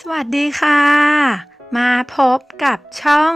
สวัสดีค่ะ มาพบกับช่อง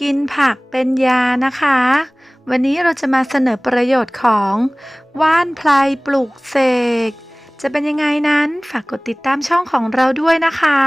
กินผักเป็นยานะคะ วันนี้เราจะมาเสนอประโยชน์ของว่านไพรปลูกเสก จะเป็นยังไงนั้นฝากกดติดตามช่องของเราด้วยนะคะ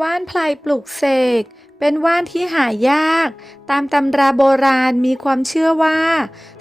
ว่านไพรปลูกเสก เป็นว่านที่หายาก ตามตำราโบราณมีความเชื่อว่า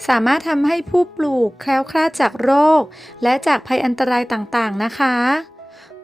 สามารถทำให้ผู้ปลูกแคล้วคลาดจากโรค และจากภัยอันตรายต่างๆนะคะ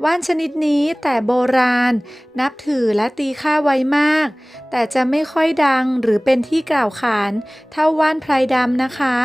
ว่านชนิดนี้แต่โบราณ นับถือและตีค่าไว้มาก แต่จะไม่ค่อยดังหรือเป็นที่กล่าวขานเท่าว่านไพรดำนะคะ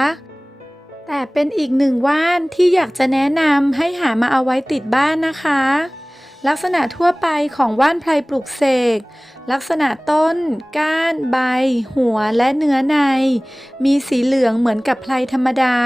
แต่เป็นอีกหนึ่งว่านที่อยากจะแนะนำให้หามาเอาไว้ติดบ้านนะคะ ลักษณะทั่วไปของว่านไพรปลูกเสก ลักษณะต้น ก้าน ใบ หัวและเนื้อใน มีสีเหลืองเหมือนกับไพรธรรมดา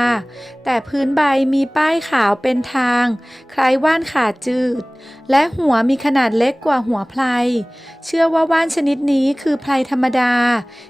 แต่พื้นใบมีป้ายขาวเป็นทาง คล้ายว่านขาจืด และหัวมีขนาดเล็กกว่าหัวไพรเชื่อว่าว่านชนิดนี้คือไพรธรรมดา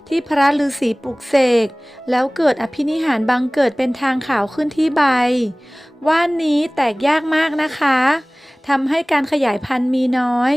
ที่พระฤาษีปลุกเสก แล้วเกิดอภินิหารบังเกิดเป็นทางขาวขึ้นที่ใบ ว่านนี้แตกยากมากนะคะ ทำให้การขยายพันธุ์มีน้อย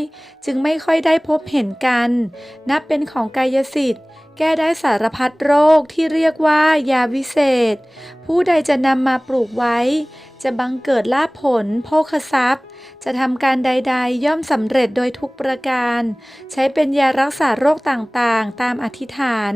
จึงไม่ค่อยได้พบเห็นกัน นับเป็นของกายสิทธิ์ แก้ได้สารพัดโรคที่เรียกว่ายาวิเศษ ผู้ใดจะนำมาปลูกไว้ จะบังเกิดลาภผลโภคทรัพย์ จะทำการใดๆ ย่อมสำเร็จโดยทุกประการ ใช้เป็นยารักษาโรคต่างๆ ตามอธิษฐาน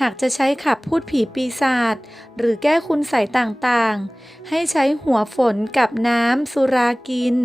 หากจะใช้ขับพูดผีปีศาจหรือแก้คุณใสต่างๆ ให้ใช้หัวฝนกับน้ำสุรากิน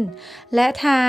และทา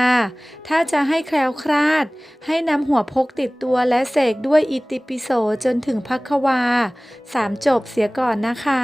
ถ้าจะให้แคล้วคลาด ให้นำหัวพกติดตัวและเสกด้วยอิติปิโสจนถึงพักวาสามจบเสียก่อนนะคะ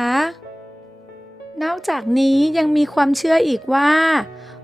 นอกจากนี้ยังมีความเชื่ออีกว่า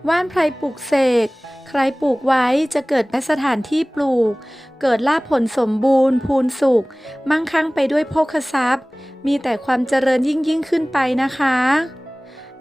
ว่านไพรปลูกเสก ใครปลูกไว้จะเกิดในสถานที่ปลูก เกิดลาภผลสมบูรณ์ พูนสุข มั่งคั่งไปด้วยโภคทรัพย์ มีแต่ความเจริญยิ่งยิ่งขึ้นไปนะคะ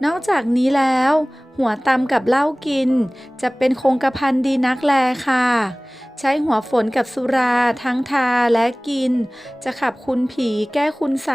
นอกจากนี้แล้ว หัวตำกับเหล้ากิน จะเป็นคงกระพันดีนักแลค่ะ ใช้หัวฝนกับสุราทั้งทาและกิน จะขับคุณผีแก้คุณใส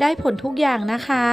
ได้ผลทุกอย่างนะคะ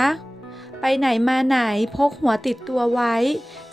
ไปไหนมาไหนพกหัวติดตัวไว้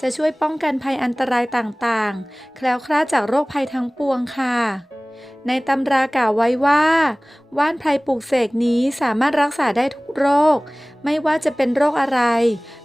จะช่วยป้องกันภัยอันตรายต่างๆ แคล้วคลาดจากโรคภัยทั้งปวงค่ะ ในตำรากล่าวไว้ว่า ว่านไพรปลูกเสกนี้สามารถรักษาได้ทุกโรค ไม่ว่าจะเป็นโรคอะไร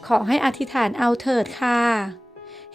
ขอให้อธิษฐานเอาเถิดค่ะ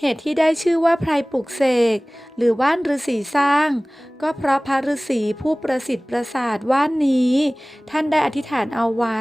เหตุที่ได้ชื่อว่าไพรปลูกเสกหรือว่านฤาษีสร้าง ก็เพราะพระฤาษีผู้ประสิทธิ์ประสาทว่านนี้ ท่านได้อธิษฐานเอาไว้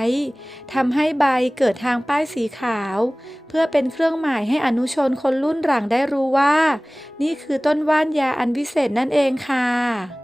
ทำให้ใบเกิดทางป้ายสีขาว เพื่อเป็นเครื่องหมายให้อนุชนคนรุ่นหลังได้รู้ว่า นี่คือต้นว่านยาอันวิเศษนั่นเองค่ะ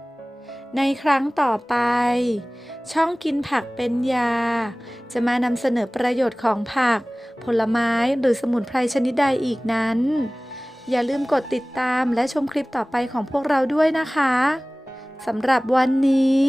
ในครั้งต่อไป ช่องกินผักเป็นยา จะมานำเสนอประโยชน์ของผัก ผลไม้หรือสมุนไพรชนิดใดอีกนั้น อย่าลืมกดติดตามและชมคลิปต่อไปของพวกเราด้วยนะคะสำหรับวันนี้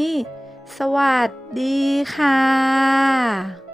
สวัสดีค่ะ